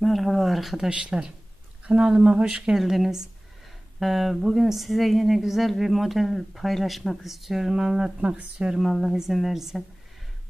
Merhaba arkadaşlar. Kanalıma hoş geldiniz. Ee, Bugün size yine güzel bir model paylaşmak istiyorum, anlatmak istiyorum Allah izin verirse.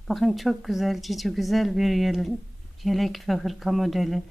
Bakın çok güzel, cici güzel bir yele- yelek ve hırka modeli.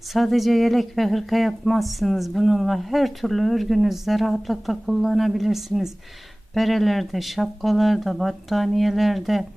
Sadece yelek ve hırka yapmazsınız. Bununla her türlü örgünüzde rahatlıkla kullanabilirsiniz. Berelerde, şapkalarda, battaniyelerde,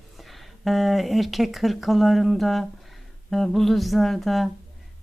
e, erkek hırkalarında, e, bluzlarda,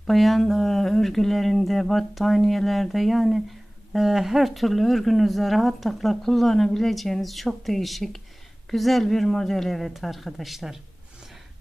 bayan e, örgülerinde, battaniyelerde yani e, her türlü örgünüzde rahatlıkla kullanabileceğiniz çok değişik güzel bir model evet arkadaşlar.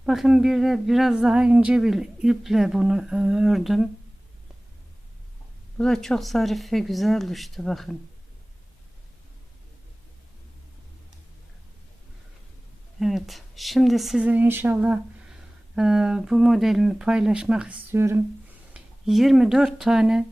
Bakın bir de biraz daha ince bir iple bunu e, ördüm. Bu da çok zarif ve güzel düştü bakın. Evet. Şimdi size inşallah bu modelimi paylaşmak istiyorum. 24 tane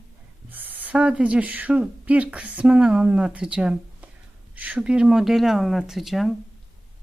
sadece şu bir kısmını anlatacağım. Şu bir modeli anlatacağım.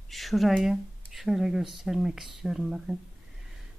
Şurayı şöyle göstermek istiyorum bakın.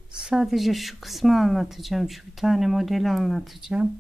Sadece şu kısmı anlatacağım. Şu bir tane modeli anlatacağım.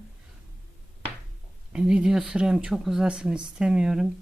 Video sürem çok uzasın istemiyorum.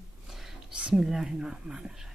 Bismillahirrahmanirrahim.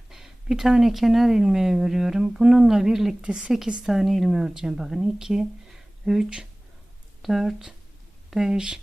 Bir tane kenar ilmeği örüyorum. Bununla birlikte 8 tane ilmeği öreceğim. Bakın 2 3 4 5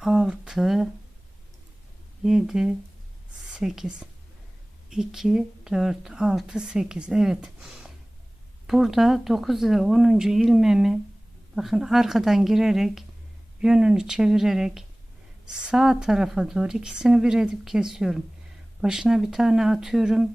6 7 8 2 4 6 8 Evet. Burada 9 ve 10. ilmeğimi bakın arkadan girerek yönünü çevirerek sağ tarafa doğru ikisini bir edip kesiyorum. Başına bir tane atıyorum.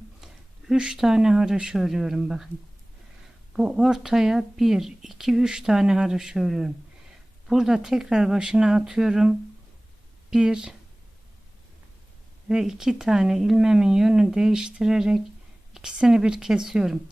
3 tane haroşa örüyorum bakın. Bu ortaya 1 2 3 tane haroşa örüyorum. Burada tekrar başına atıyorum. 1 ve 2 tane ilmeğimin yönünü değiştirerek ikisini bir kesiyorum.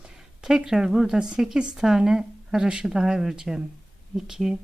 Tekrar burada 8 tane haroşa daha öreceğim. 2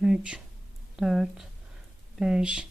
3 4 5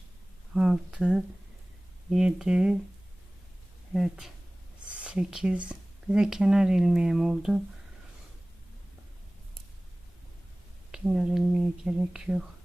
6 7 Evet 8 bir de kenar ilmeğim oldu. Kenar ilmeğe gerek yok.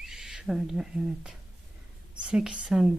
Şöyle evet. 8 tane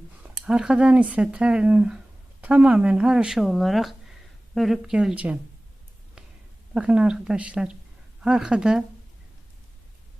arkadan ise tamamen haroşa olarak örüp geleceğim. Bakın arkadaşlar arkada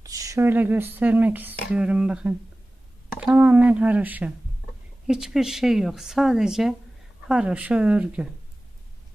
şöyle göstermek istiyorum bakın. Tamamen haroşa. Hiçbir şey yok. Sadece haroşa örgü.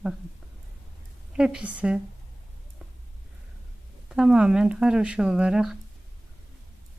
Bakın. Hepsi tamamen haroşa olarak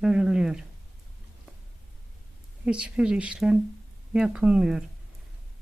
örülüyor. Hiçbir işlem yapılmıyor.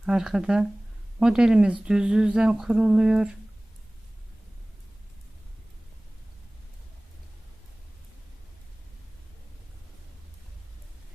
Arkada modelimiz düz yüzden kuruluyor.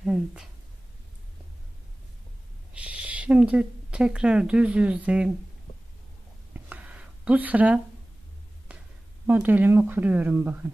Evet. Şimdi tekrar düz yüzdeyim. Bu sıra modelimi kuruyorum bakın.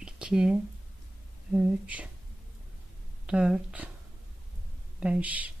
İki, üç, dört, beş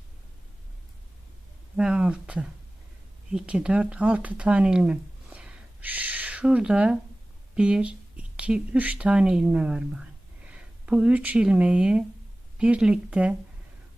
ve altı. İki, dört, altı tane ilmem. Şurada bir, iki, üç tane ilme var bakın. Bu üç ilmeği birlikte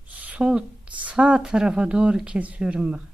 sol sağ tarafa doğru kesiyorum bakın.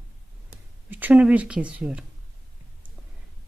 Üçünü bir kesiyorum.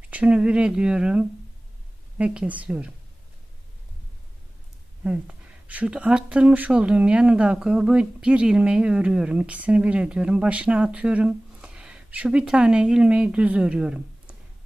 Üçünü bir ediyorum ve kesiyorum. Evet. Şu arttırmış olduğum yanında bu bir ilmeği örüyorum. İkisini bir ediyorum. Başına atıyorum. Şu bir tane ilmeği düz örüyorum.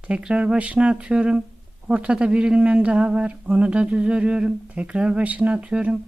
Tekrar başına atıyorum. Ortada bir ilmem daha var. Onu da düz örüyorum. Tekrar başına atıyorum.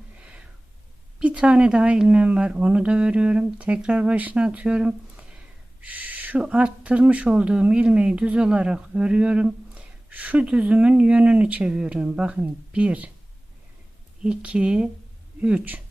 Bir tane daha ilmem var. Onu da örüyorum. Tekrar başına atıyorum. Şu arttırmış olduğum ilmeği düz olarak örüyorum. Şu düzümün yönünü çeviriyorum. Bakın 1 2 3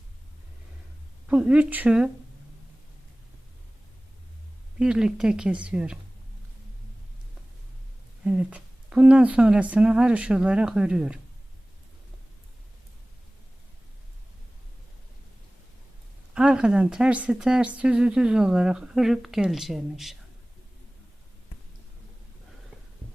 Bu üçü birlikte kesiyorum. Evet. Bundan sonrasını haroş olarak örüyorum. Arkadan tersi ters düzü düz olarak örüp geleceğim inşallah.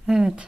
Evet.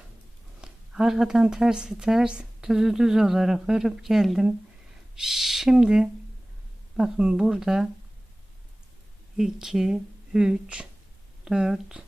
Arkadan tersi ters düzü düz olarak örüp geldim. Şimdi bakın burada 2 3 4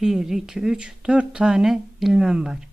1 2 3 4 tane ilmem var.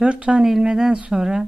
4 tane ilmeden sonra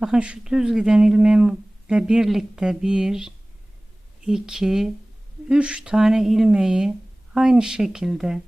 bakın şu düz giden ilmemle birlikte 1 2 3 tane ilmeği aynı şekilde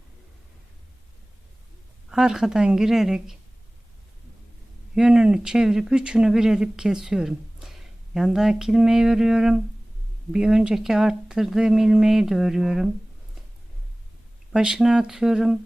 arkadan girerek yönünü çevirip üçünü bir edip kesiyorum. Yandaki ilmeği örüyorum. Bir önceki arttırdığım ilmeği de örüyorum. Başına atıyorum.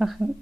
Bakın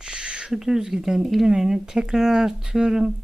şu düz giden ilmeğini tekrar artıyorum.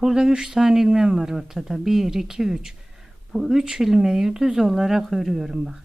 Burada 3 tane ilmem var ortada. 1 2 3. Bu 3 ilmeği düz olarak örüyorum bakın.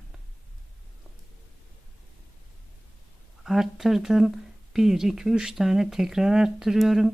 Arttırdım. 1 2 3 tane tekrar arttırıyorum.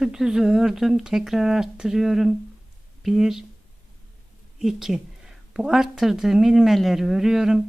Şu düzü ördüm, tekrar arttırıyorum. 1 2 Bu arttırdığım ilmeleri örüyorum.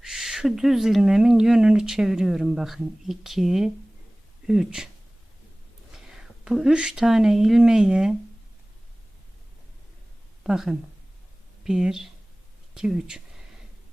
Şu düz ilmemin yönünü çeviriyorum bakın. 2 3 Bu 3 tane ilmeği bakın 1 2 3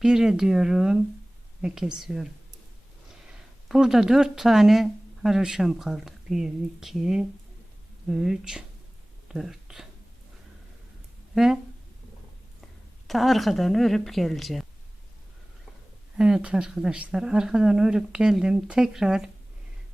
1 ediyorum ve kesiyorum. Burada 4 tane haroşam kaldı. 1 2 3 4 ve ta arkadan örüp geleceğim. Evet arkadaşlar arkadan örüp geldim. Tekrar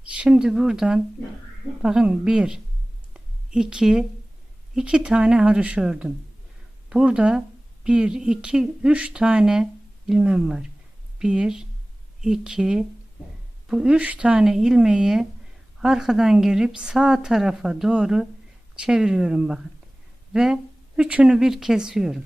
şimdi buradan bakın 1 2 2 tane haroş ördüm. Burada 1 2 3 tane ilmem var. 1 2 bu 3 tane ilmeği arkadan girip sağ tarafa doğru çeviriyorum bakın. Ve üçünü bir kesiyorum.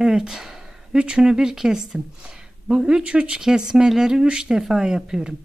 Evet. Üçünü bir kestim. Bu 3 3 kesmeleri 3 defa yapıyorum.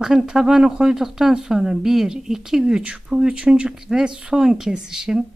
Bakın tabanı koyduktan sonra 1 2 3 bu üçüncü ve son kesişim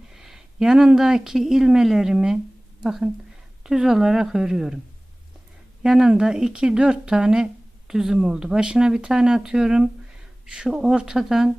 yanındaki ilmelerimi bakın düz olarak örüyorum. Yanında 2 4 tane düzüm oldu. Başına bir tane atıyorum. Şu ortadan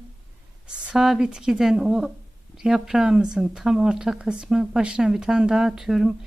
sabit giden o yaprağımızın tam orta kısmı başına bir tane daha atıyorum.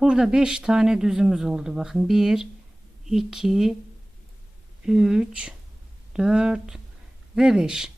Burada 5 tane düzümüz oldu. Bakın 1 2 3 4 ve 5.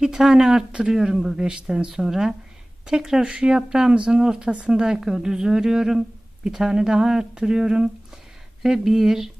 Bir tane arttırıyorum bu 5'ten sonra. Tekrar şu yaprağımızın ortasındaki o düz örüyorum. Bir tane daha arttırıyorum. Ve 1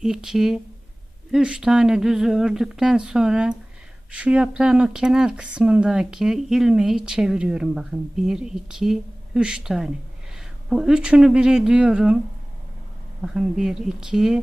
2 3 tane düzü ördükten sonra şu yaprağın o kenar kısmındaki ilmeği çeviriyorum. Bakın 1 2 3 tane. Bu üçünü bir ediyorum. Bakın 1 2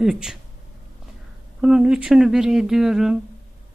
3. Bunun üçünü bir ediyorum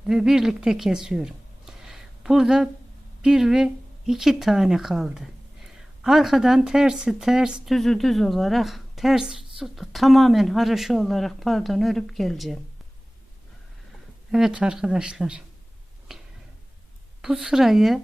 ve birlikte kesiyorum. Burada bir ve iki tane kaldı. Arkadan tersi ters düzü düz olarak ters tamamen haraşo olarak pardon örüp geleceğim. Evet arkadaşlar. Bu sırayı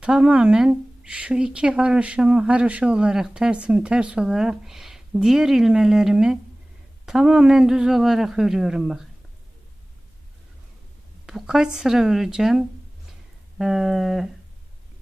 tamamen şu iki haroşamı haroşa olarak tersimi ters olarak diğer ilmelerimi tamamen düz olarak örüyorum bakın. Bu kaç sıra öreceğim? Ee,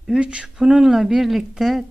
3 bununla birlikte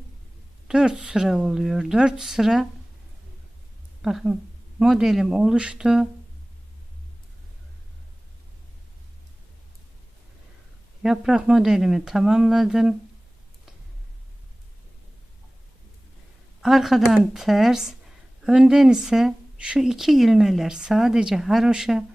4 sıra oluyor. 4 sıra bakın modelim oluştu. Yaprak modelimi tamamladım. Arkadan ters, önden ise şu iki ilmeler sadece haroşa.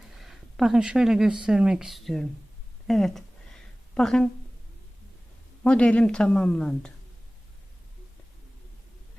Bakın şöyle göstermek istiyorum. Evet. Bakın modelim tamamlandı.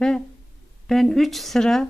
Ve ben 3 sıra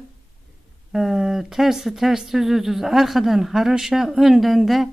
e, tersi ters düz düz arkadan haroşa önden de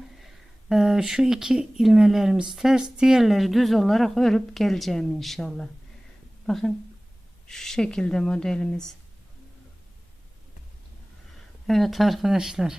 e, şu iki ilmelerimiz ters diğerleri düz olarak örüp geleceğim inşallah. Bakın şu şekilde modelimiz. Evet arkadaşlar.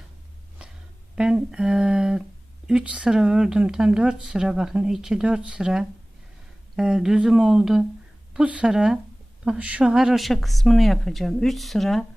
Ben 3 e, sıra ördüm. Tam 4 sıra bakın 2 4 sıra e, düzüm oldu. Bu sıra Bak şu haroşa kısmını yapacağım. 3 sıra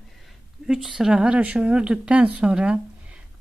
3 sıra haroşa ördükten sonra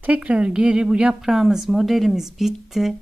tekrar geri bu yaprağımız modelimiz bitti.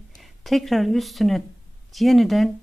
Tekrar üstüne yeniden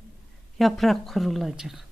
yaprak kurulacak.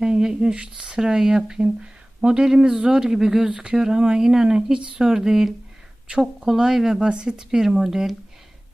Ben 3 sıra yapayım. Modelimiz zor gibi gözüküyor ama inanın hiç zor değil. Çok kolay ve basit bir model.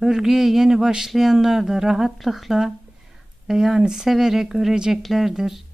Örgüye yeni başlayanlar da rahatlıkla ve yani severek öreceklerdir.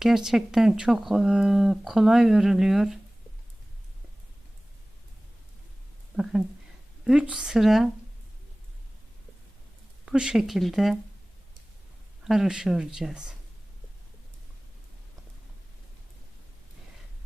Gerçekten çok e, kolay örülüyor. Bakın 3 sıra bu şekilde haroşa öreceğiz.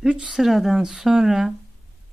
3 sıradan sonra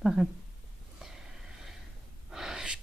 bakın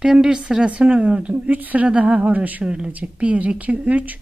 ben bir sırasını ördüm. 3 sıra daha haroşa örülecek. 1 2 3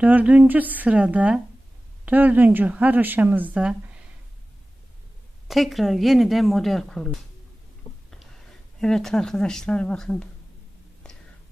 4. sırada 4. haroşamızda tekrar yeniden model kurulur. Evet arkadaşlar bakın.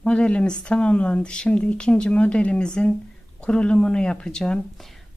Modelimiz tamamlandı. Şimdi ikinci modelimizin kurulumunu yapacağım.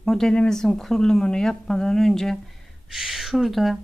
Modelimizin kurulumunu yapmadan önce şurada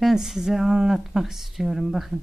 ben size anlatmak istiyorum. Bakın.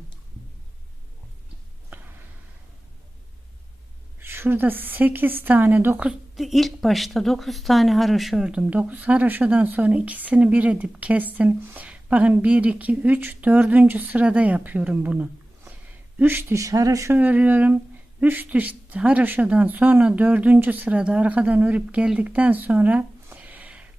Şurada 8 tane 9 ilk başta 9 tane haroşa ördüm. 9 haroşadan sonra ikisini bir edip kestim. Bakın 1 2 3 4. sırada yapıyorum bunu. 3 diş haroşa örüyorum. 3 diş haroşadan sonra 4. sırada arkadan örüp geldikten sonra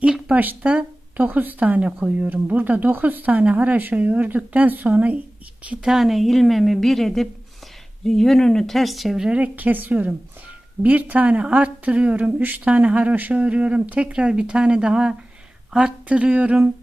ilk başta 9 tane koyuyorum. Burada 9 tane haroşayı ördükten sonra 2 tane ilmemi bir edip yönünü ters çevirerek kesiyorum. Bir tane arttırıyorum. 3 tane haroşa örüyorum. Tekrar bir tane daha arttırıyorum.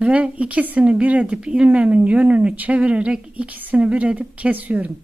Ve ikisini bir edip ilmemin yönünü çevirerek ikisini bir edip kesiyorum.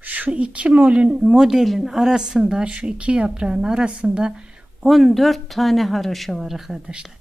Şu iki molin, modelin arasında şu iki yaprağın arasında 14 tane haroşa var arkadaşlar.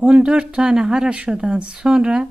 14 tane haroşadan sonra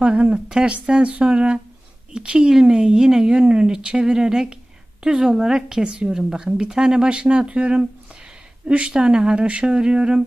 bakın tersten sonra iki ilmeği yine yönünü çevirerek düz olarak kesiyorum. Bakın bir tane başına atıyorum. 3 tane haroşa örüyorum.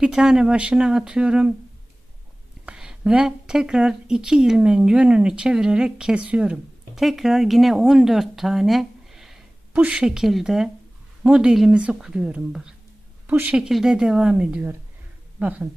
Bir tane başına atıyorum. Ve tekrar iki ilmeğin yönünü çevirerek kesiyorum. Tekrar yine 14 tane bu şekilde modelimizi kuruyorum. Bakın. Bu şekilde devam ediyor. Bakın.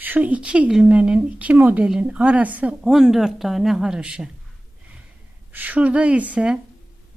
Şu iki ilmenin iki modelin arası 14 tane haroşa. Şurada ise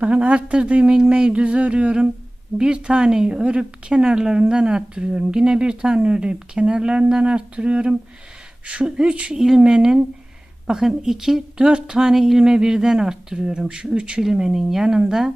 bakın arttırdığım ilmeği düz örüyorum. Bir taneyi örüp kenarlarından arttırıyorum. Yine bir tane örüp kenarlarından arttırıyorum. Şu üç ilmenin bakın iki dört tane ilme birden arttırıyorum. Şu üç ilmenin yanında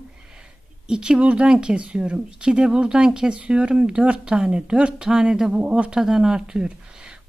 iki buradan kesiyorum. iki de buradan kesiyorum. Dört tane. Dört tane de bu ortadan artıyor.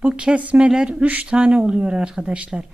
Bu kesmeler 3 tane oluyor arkadaşlar.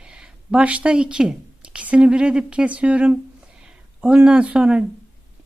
Başta 2. İkisini bir edip kesiyorum. Ondan sonra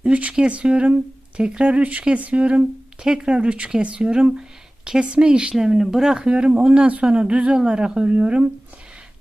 3 kesiyorum. Tekrar 3 kesiyorum. Tekrar 3 kesiyorum. Kesme işlemini bırakıyorum. Ondan sonra düz olarak örüyorum.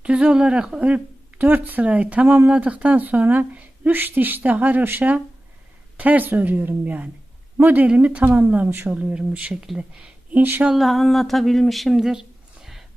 Düz olarak örüp 4 sırayı tamamladıktan sonra 3 dişte haroşa ters örüyorum yani. Modelimi tamamlamış oluyorum bu şekilde. İnşallah anlatabilmişimdir.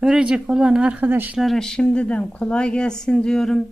Örecek olan arkadaşlara şimdiden kolay gelsin diyorum.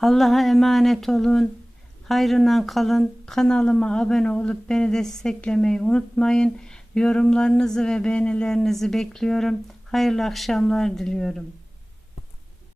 Allah'a emanet olun. Hayrından kalın. Kanalıma abone olup beni desteklemeyi unutmayın. Yorumlarınızı ve beğenilerinizi bekliyorum. Hayırlı akşamlar diliyorum.